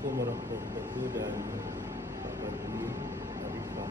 Assalamualaikum warahmatullahi wabarakatuh dan Pak Badri Arifah.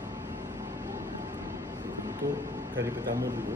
Untuk kali pertama dulu,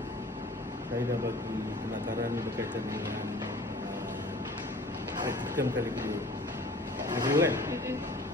saya dah bagi penakaran berkaitan dengan uh, practicum kali kedua. Kali kedua kan?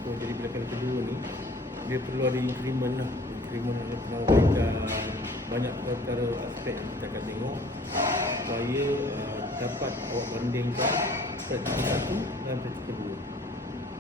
So, jadi bila kali kedua ni, dia perlu ada increment lah. Increment yang pernah berkaitan banyak perkara aspek yang kita akan tengok supaya uh, dapat awak bandingkan practicum satu dan practicum dua.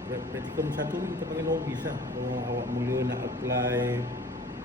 Practicum satu ni kita panggil novice lah. Kalau awak mula nak apply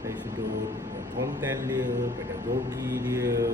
dari sudut konten dia, pedagogi dia,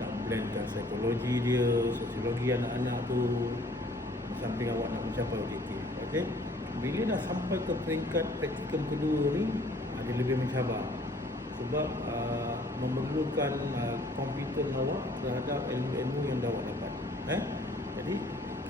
nak blendkan psikologi dia, sosiologi anak-anak tu sampai awak nak mencapai objektif. Okay? Bila dah sampai ke peringkat praktikum kedua ni, dia lebih mencabar sebab uh, memerlukan uh, komputer awak terhadap ilmu-ilmu yang dah awak dapat. Eh? Jadi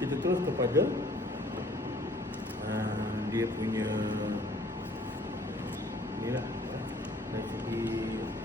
kita terus kepada uh, dia punya inilah dari segi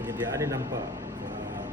penyediaan dia nampak uh,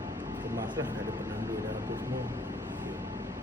kemas lah ada penanda dan apa semua.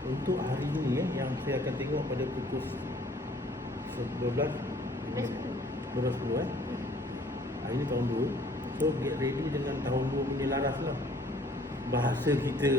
Untuk hari ini eh, yang saya akan tengok pada pukul 12 12 eh. Hari ini tahun 2 so get ready dengan tahun 2 punya laras lah. Bahasa kita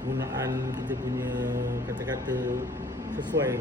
penggunaan kita punya kata-kata sesuai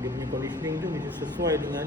dia punya conditioning tu mesti sesuai dengan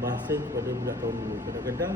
bahasa kepada budak tahun dulu. Kadang-kadang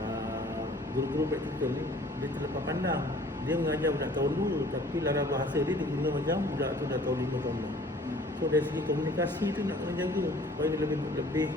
uh, guru-guru praktikal ni dia terlepas pandang. Dia mengajar budak tahun dulu tapi lara bahasa dia guna macam budak tu dah tahun 5 tahun 6. So dari segi komunikasi tu nak kena jaga supaya dia lebih lebih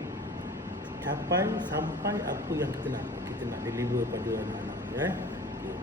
capai sampai apa yang kita nak kita nak deliver pada anak-anak ni eh. Okay.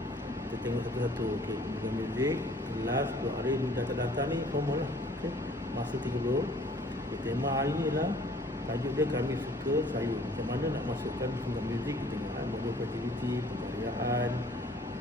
Kita tengok satu-satu okay. Bukan muzik Kelas dua hari ni data-data ni formal lah okay. Masa 30 okay. Tema hari ni lah Tajuk dia kami suka sayur Macam mana nak masukkan Tengah muzik tengok eh. Modul kreativiti Pengaryaan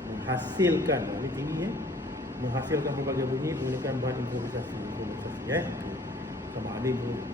Menghasilkan Ini tinggi eh Menghasilkan pelbagai bunyi Menggunakan bahan improvisasi Improvisasi eh. Sama ada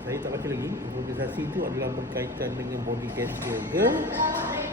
Saya tak baca lagi Improvisasi itu adalah berkaitan dengan body gesture ke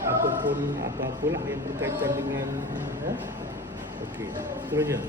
Ataupun apa-apalah yang berkaitan dengan eh? Okey, seterusnya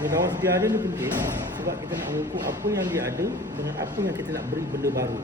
Pengetahuan sedia ada ni penting Sebab kita nak mengukur apa yang dia ada Dengan apa yang kita nak beri benda baru.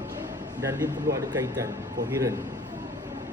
Dan dia perlu ada kaitan, koheren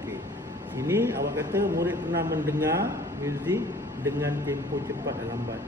Okey. Sini awak kata murid pernah mendengar muzik Dengan tempo cepat dan lambat.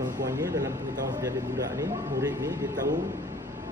Kurang-kurangnya dalam pengetahuan ada budak ni Murid ni dia tahu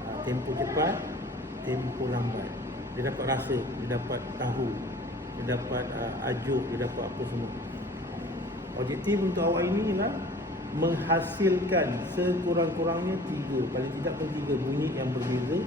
uh, Tempo cepat, tempo lambat. Dia dapat rasa, dia dapat tahu Dia dapat uh, ajuk, dia dapat apa semua. Objektif untuk awak ini ialah menghasilkan sekurang-kurangnya tiga, paling tidak pun tiga bunyi yang berbeza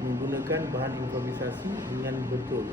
menggunakan bahan improvisasi dengan betul.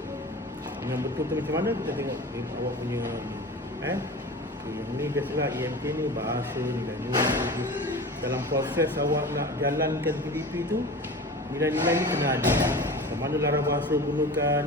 Dengan betul tu macam mana kita tengok eh, awak punya. Eh? Okay, yang ni biasalah EMK ni bahasa ni ni. Dalam proses awak nak jalankan PDP tu nilai-nilai ni kena ada. Macam mana lara bahasa gunakan,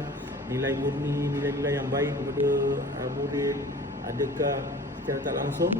nilai murni, nilai-nilai yang baik kepada uh, murid, adakah secara tak langsung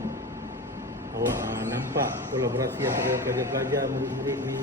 uh, nampak kolaborasi antara pelajar-pelajar murid-murid ni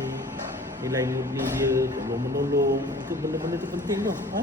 nilai murni dia perlu menolong itu benda-benda tu penting tu ha?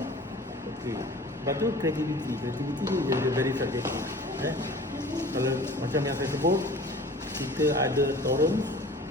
okey lepas tu creativity tu dia dari subjektif eh? kalau macam yang saya sebut kita ada torrent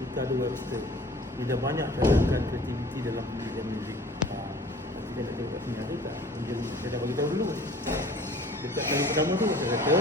kita ada webster kita banyak kadangkan creativity dalam media muzik ha. kita nak tengok kat sini ada tak saya dah bagi tahu dulu dekat kali pertama tu saya kata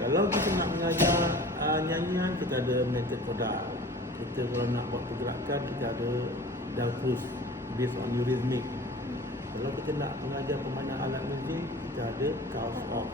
kalau kita nak mengajar uh, nyanyian kita ada method kodak kita kalau nak buat pergerakan kita ada dalkus based on eurythmic kalau kita nak mengajar permainan alat muzik kita ada calf off.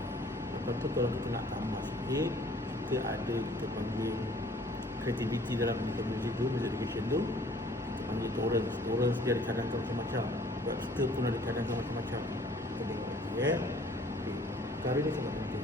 Lepas tu kalau kita nak tambah sikit kita ada kita panggil creativity dalam music music tu music education tu. Kita panggil torrents. Torrents dia ada cadangkan macam-macam. Webster pun ada cadangkan macam-macam. Kita tengok lagi ya okay. perkara ni sangat penting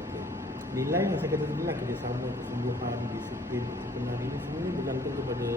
nilai yang saya kata tadi lah kerjasama, kesungguhan, disiplin, kebenaran ini semua ini bergantung kepada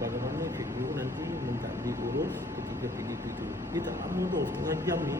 bagaimana Cik Guru nanti mentadbir urus ketika PDP itu. Dia tak lama tu, setengah jam ni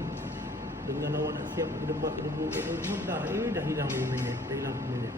dengan awak nak siap berdebat rebut semua dah eh dah hilang 5 minit dah hilang 5 minit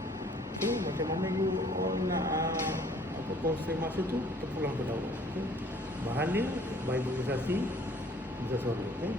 so macam mana you orang nak uh, apa konsep masa tu terpulang ke awak okay? bahan dia baik bisa suara okay?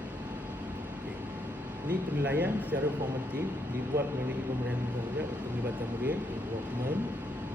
Ini penilaian secara formatif dibuat mengenai pemberian juga penglibatan murid, involvement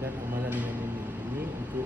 dan amalan yang ini untuk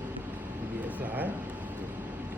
DBSR.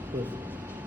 First,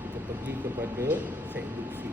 kita pergi kepada set induksi.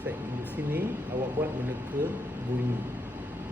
Set induksi ni awak buat meneka bunyi.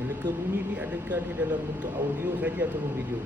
Meneka bunyi ni adakah dia dalam bentuk audio saja ataupun video?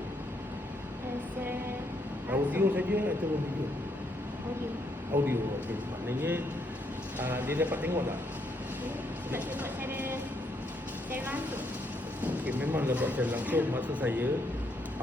Audio saja ataupun video? Audio. Audio. Okey. Maknanya uh, dia dapat tengok tak? Secara langsung. Okey, memanglah buat secara langsung. Maksud saya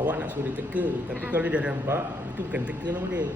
awak nak suruh dia teka, tapi Ah. kalau dia dah nampak, itu bukan teka nama dia. Uh,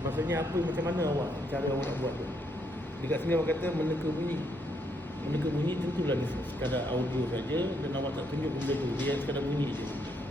Maksudnya apa macam mana awak cara awak nak buat tu? Dekat sini awak kata meneka bunyi. Meneka bunyi tentulah dia sekadar audio saja dan awak tak tunjuk benda tu. Dia sekadar bunyi je.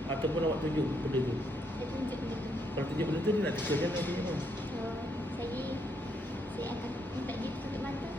Ataupun awak tunjuk benda tu. tunjuk benda tu. Kalau tunjuk benda tu dia nak teka macam mana tunjuk apa? So, saya saya akan minta dia tutup mata.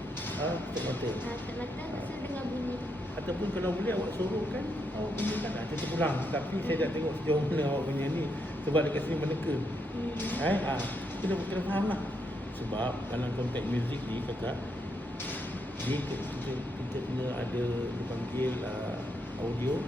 Ah, tutup mata. Ah, tutup mata tu dengar bunyi tu. Ataupun kalau boleh awak suruh kan awak bunyikan lah kita pulang. Tapi saya tak tengok sejauh mana awak punya ni sebab dekat sini meneka. Hmm. Eh, ah, kita kena faham lah. Sebab dalam konteks muzik ni kakak ni kita, kita, kita kena ada dipanggil uh, audio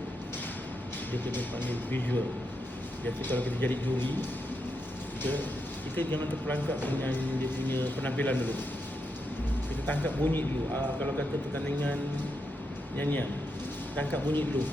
dia kena panggil visual biasa kalau kita jadi juri kita kita jangan terperangkap dengan dia punya penampilan dulu kita tangkap bunyi dulu. Uh, kalau kata pertandingan nyanyian tangkap bunyi dulu.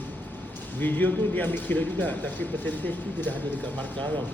Video tu dia ambil kira juga tapi percentage tu dia dah ada dekat markah tau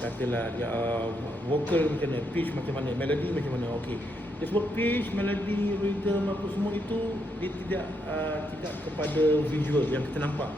katalah dia uh, vocal macam mana pitch macam mana melody macam mana okey. Dia sebut pitch melody rhythm apa semua itu dia tidak uh, tidak kepada visual yang kita nampak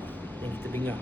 yang kita dengar.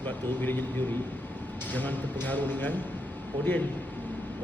Sebab tu bila jadi juri jangan terpengaruh dengan audience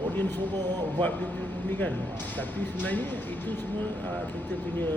audience semua dia tu ni kan. Tapi sebenarnya itu semua uh, kita punya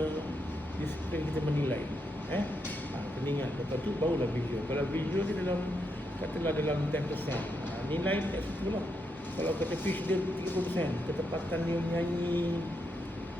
disiplin kita menilai eh? Uh, kena ingat. Lepas tu barulah visual kalau visual dia dalam katalah dalam 10% uh, nilai tak situ lah. Kalau kata pitch dia 30% ketepatan dia menyanyi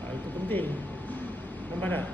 uh, itu penting. Nampak tak?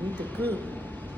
Ini teka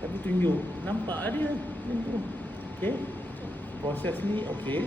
tapi tunjuk. Nampak dia macam tu. Okey? Proses ni okey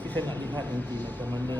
tapi saya nak lihat nanti macam mana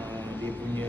uh, dia punya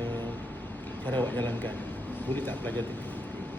cara awak jalankan. Boleh tak pelajar teknik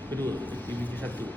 kedua aktiviti satu.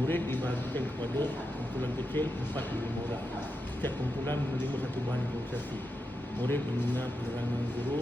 Murid dibahagikan kepada kumpulan kecil 4 hingga 5 orang. Setiap kumpulan menerima satu bahan improvisasi. Murid mendengar penerangan guru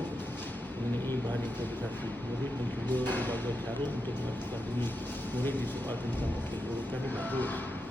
mengenai bahan improvisasi. Murid mencuba berbagai cara untuk menghasilkan bunyi. Murid disoal tentang okey urutan dia bagus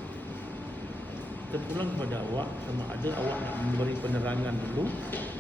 terpulang kepada awak sama ada awak nak memberi penerangan dulu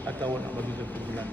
atau awak nak bagi ke kumpulan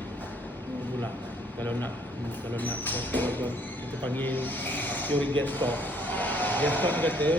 kumpulan kalau nak kalau nak kita panggil teori guest talk guest talk kata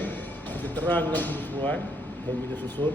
kita terangkan keseluruhan baru kita susun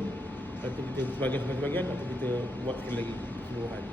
tu kita sebagian-sebagian atau kita buat sekali lagi keseluruhan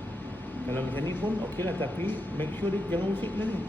kalau macam ni pun okey lah tapi make sure dia jangan usik benda ni.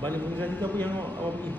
Banding pengusaha kita apa yang awak, pergi?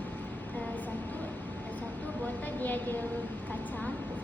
Uh, satu uh, satu botol dia ada kacang,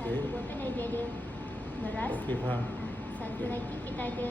Okey. satu botol dia ada beras. okey faham Ah, Satu lagi kita ada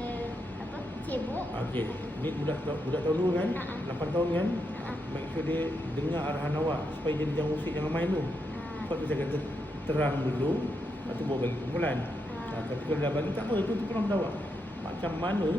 apa? Cebok. Okey, ni budak budak tahun dulu kan? Ha, ha. 8 tahun kan? Ha, ha. Make sure dia dengar arahan awak supaya dia jangan usik jangan main tu. Ah, Sebab tu saya kata terang dulu, lepas tu baru bagi kumpulan. Ha, Ah. tapi kalau dah bagi tak apa, itu tu pulang awak. Macam mana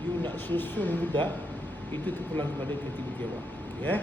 you nak susun budak, itu tu pulang kepada kreativiti awak. Okey eh?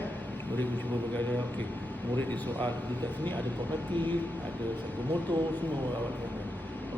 Murid mencuba bergaya, okey. Murid disoal dekat sini ada kognitif, ada psikomotor, semua awak kena.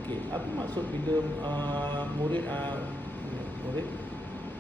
Okey, apa maksud bila uh, murid uh, murid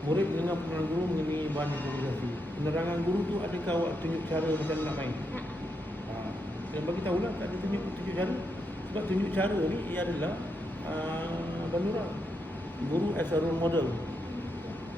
murid mendengar penerangan guru mengenai bahan improvisasi. Penerangan guru tu adakah awak tunjuk cara macam nak main? Ha, dan bagi tahulah tak ada tunjuk tunjuk cara. Sebab tunjuk cara ni ia adalah uh, Banura. Guru as a role model.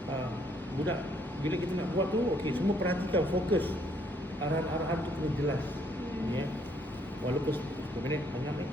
Ha, budak bila kita nak buat tu okey semua perhatikan fokus. Arahan-arahan tu kena jelas. Hmm. Ya. Walaupun 10 minit banyak ni.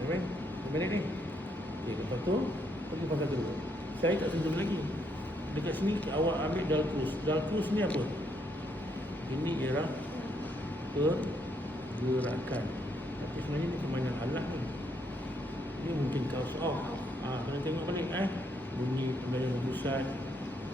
Berapa minit? 10 minit ni. Okey, lepas tu pergi pasal dulu. Saya tak sentuh lagi. Dekat sini awak ambil Dalcruz. Dalcruz ni apa? Ini ialah pergerakan. Tapi sebenarnya ni permainan alat ni. Ni mungkin kaos off. Ah, kena tengok balik eh. Bunyi pembelian urusan.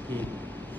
Okey.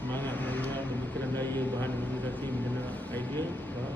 Semangat pemikiran daya, bahan komunikasi, mengenal idea.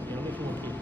Yang ni semua okey.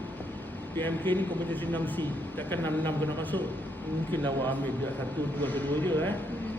PMK ni kompetisi 6C. Takkan 6-6 kena masuk. Mungkin awak ambil dia satu, dua, atau dua je eh. Hmm.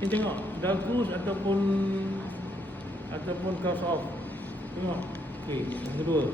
Ni tengok Dalcruz ataupun ataupun Cast Off. Tengok. Okey, yang kedua.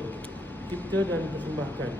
Cipta dan persembahkan.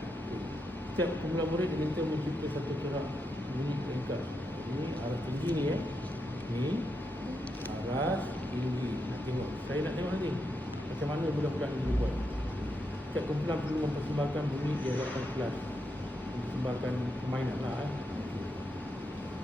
Setiap kumpulan murid diminta mencipta satu corak bunyi ringkas. Ini arah tinggi ni eh. Ni kelas tinggi nak tengok saya nak tengok nanti macam mana budak-budak ni buat setiap kumpulan perlu mempersembahkan bunyi di hadapan kelas mempersembahkan permainan lah eh.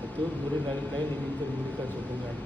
Betul, guru lain-lain diminta memberikan sokongan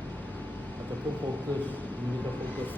ataupun fokus, memberikan fokus.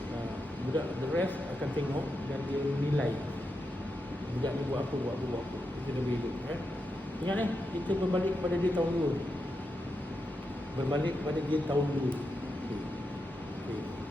Budak the rest akan tengok dan dia menilai budak ni buat apa, buat apa, buat apa. Itu lebih elok. Eh? Ingat eh, kita berbalik kepada dia tahun dulu. Berbalik kepada dia tahun dulu.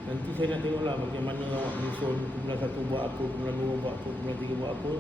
Nanti saya nak tengoklah bagaimana awak menyusun kumpulan satu buat apa, kumpulan dua buat apa, kumpulan tiga buat apa.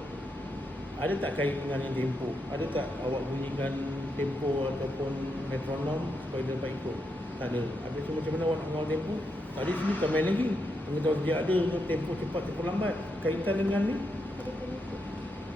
Ada tak kait dengan yang tempo? Ada tak awak bunyikan tempo ataupun metronom supaya dia dapat ikut? Tak ada. Habis tu macam mana awak nak ngawal tempo? Tadi sini tak main lagi. Tahu dia ada untuk tempo cepat, tempo lambat. Kaitan dengan ni?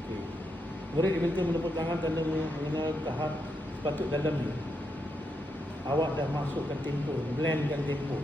Okay. Murid diminta menepuk tangan tanda mengenal tahap sepatut dalam ni. Awak dah masukkan tempo, blendkan tempo.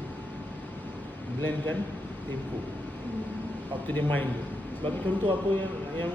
Blendkan tempo. Hmm. Up to the mind tu. Bagi contoh apa yang yang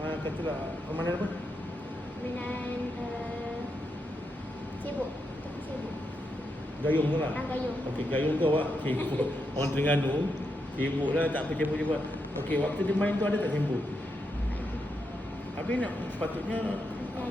uh, katalah permainan apa? Dengan uh, sibuk. Tapi sibuk. Gayung tu lah. Ah, gayung. Okey, gayung tu awak sibuk. Orang Terengganu sibuk lah tak apa sibuk-sibuk. Okey, waktu dia main tu ada tak sibuk? Habis nak sepatutnya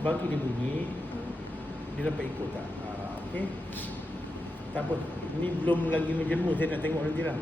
bagi dia bunyi, Hmm. dia dapat ikut tak? Ah, Okey. Tak apa. Ini belum lagi menjemur, saya nak tengok nanti lah.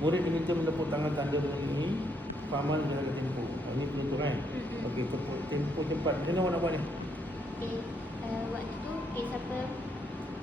Murid diminta menepuk tangan tanda dengan ini Fahaman dalam tempo Ah, Ini penutup kan? Mm-mm. Okey, tepuk tempo cepat Macam mana awak nak buat ni? Okay, uh, waktu tu okay, siapa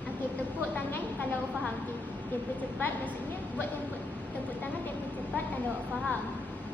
okay, tepuk tangan kalau awak faham okay, cepat maksudnya buat tempo tepuk tangan tempo cepat kalau awak faham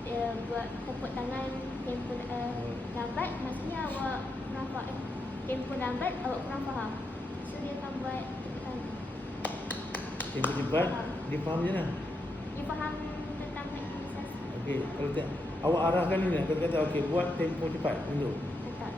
uh, buat tepuk tangan tempo uh, lambat maksudnya awak kurang faham eh, tempo lambat awak kurang faham so dia akan buat Tempo cepat, dia faham je lah dia faham tentang mekanisasi Okey, kalau tak, awak arahkan ni Kalau kata, okey, buat tempo cepat Tunjuk tak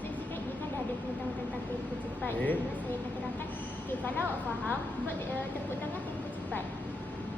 Maksudnya dia kan dah ada pengetahuan tentang tempo cepat. Cuma saya akan terangkan okay, Kalau awak faham Buat uh, tepuk tangan tempo cepat.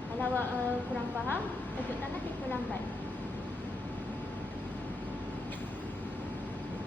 Kalau awak uh, kurang faham Tepuk tangan tempo lambat.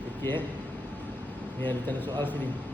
Okey eh. Ni ada tanda soal sini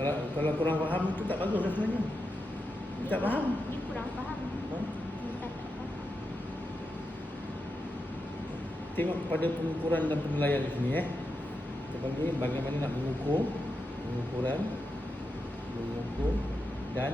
Kalau kalau kurang faham tu tak bagus lah sebenarnya. Dia tak faham. Dia kurang faham. Ha? Dia tak faham. Tengok pada pengukuran dan penilaian di sini eh. Kita panggil bagaimana nak mengukur Pengukuran Mengukur Dan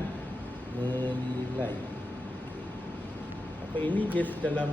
Menilai. Apa ini? Just dalam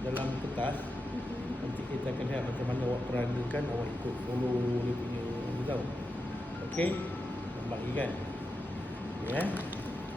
Dalam kertas. Mhm. Nanti kita akan lihat macam mana awak peragakan Awak ikut follow dia punya tahu. Okey Lagi kan? Ya.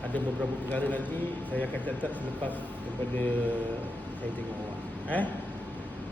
Ada beberapa perkara nanti Saya akan catat selepas Daripada Saya tengok awak. Eh?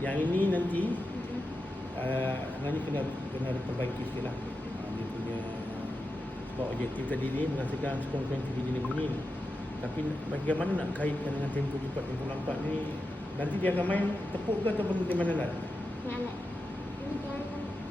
Yang ini nanti Mhm. uh, Nani kena Kena perbaiki sikit lah uh, Dia punya Sebab objektif tadi ni Menghasilkan frekuensi jenis bunyi. Ni tapi bagaimana nak kaitkan dengan tempo cepat, tempo lambat ni? Nanti dia akan main tepuk ke ataupun di mana lah Dengan alat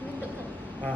bentuk ke? Ha.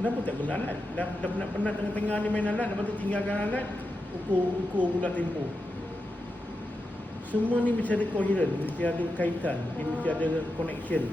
Kenapa tak guna alat? Dah, dah penat-penat tengah-tengah ni main alat Lepas tu tinggalkan alat Ukur, ukur pula tempo Semua ni mesti ada coherent Mesti ada kaitan dia Mesti ada connection.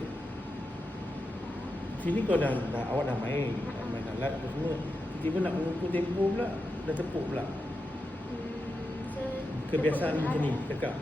Sini kau dah, dah awak dah main dah Main alat apa semua Tiba-tiba nak mengukur tempo pula Dah tepuk pula. Hmm, Kebiasaan macam ni. Cakap.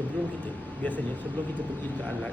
Sebelum kita Biasanya sebelum kita pergi ke alat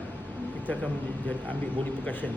Kita akan ambil body percussion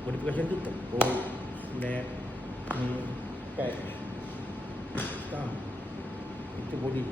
Body percussion tu tepuk, snap, ni, catch, stamp. Itu body.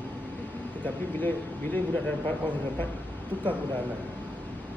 Tetapi bila bila budak dah dapat, dah dapat, tukar budak alat.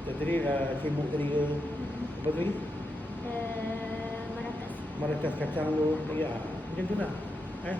Kita tadi dah sibuk tadi ke, apa tu lagi? Uh, merakas Meratas kacang tu, ya. Macam tu lah. Eh,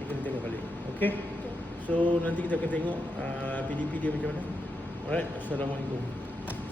kita kena tengok balik. Okay? Okay. So nanti kita akan tengok uh, PDP dia macam mana. Alright, Assalamualaikum.